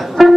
Opa.